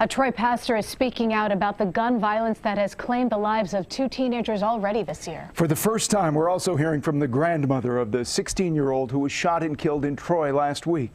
A Troy pastor is speaking out about the gun violence that has claimed the lives of two teenagers already this year. For the first time, we're also hearing from the grandmother of the 16 year old who was shot and killed in Troy last week.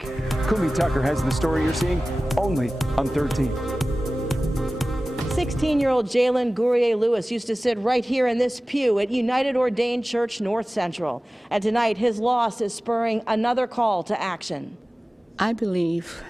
Kumi Tucker has the story you're seeing only on 13. 16 year old Jalen Gourier Lewis used to sit right here in this pew at United Ordained Church North Central. And tonight, his loss is spurring another call to action. I believe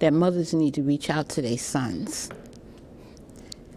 that mothers need to reach out to their sons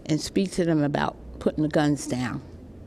and speak to them about putting the guns down.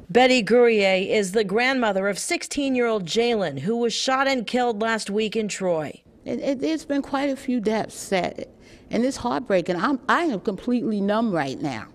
Betty Gourier is the grandmother of 16 year old Jalen, who was shot and killed last week in Troy. It, it, there's been quite a few deaths that, and it's heartbreaking. I'm, I am completely numb right now.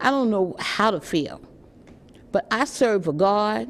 I don't know how to feel. But I serve a God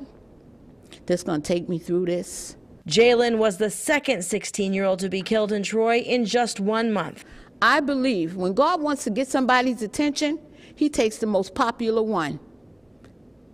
that's going to take me through this. Jalen was the second 16 year old to be killed in Troy in just one month. I believe when God wants to get somebody's attention, he takes the most popular one.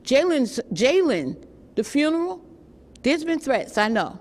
Jalen, the funeral, there's been threats, I know.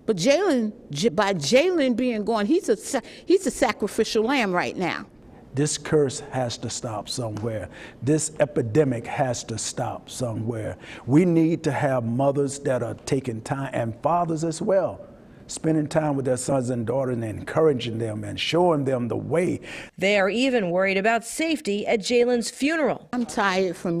But Jalen, by Jalen being gone, he's a, he's a sacrificial lamb right now. This curse has to stop somewhere. This epidemic has to stop somewhere. We need to have mothers that are taking time, and fathers as well, spending time with their sons and daughters and encouraging them and showing them the way. They are even worried about safety at Jalen's funeral. I'm tired from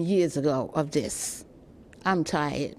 years ago of this. I'm tired.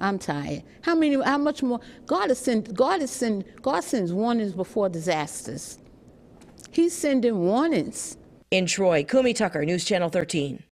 I'm tired. How many? How much more? God has sent. God has sent. God sends warnings before disasters. He's sending warnings. In Troy, Kumi Tucker, News Channel 13.